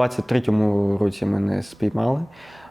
23-му році мене спіймали,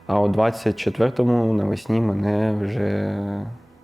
а у 24-му навесні мене вже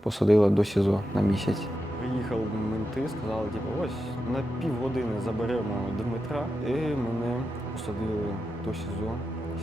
посадили до СІЗО на місяць. Приїхали менти, сказали, типу, ось на півгодини заберемо Дмитра, і мене посадили до СІЗО.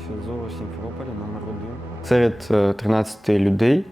СІЗО Сімферополя номер 1 Серед е, 13 людей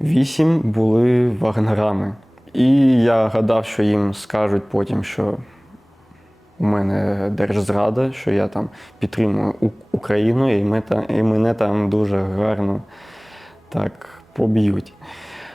8 були вагнерами. І я гадав, що їм скажуть потім, що у мене держзрада, що я там підтримую Україну, і, ми та- і мене там дуже гарно так поб'ють.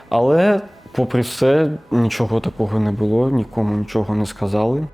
Але, попри все, нічого такого не було, нікому нічого не сказали.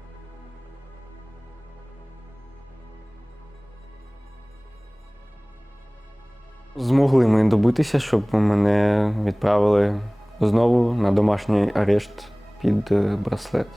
Змогли ми добитися, щоб мене відправили знову на домашній арешт під е, браслет.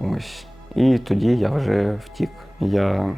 Ось. І тоді я вже втік. Я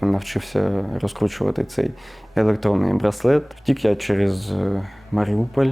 навчився розкручувати цей електронний браслет. Втік я через е, Маріуполь,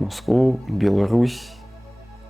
Москву, Білорусь,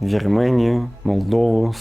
Вірменію, Молдову,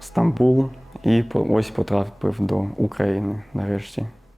Стамбул і ось потрапив до України нарешті.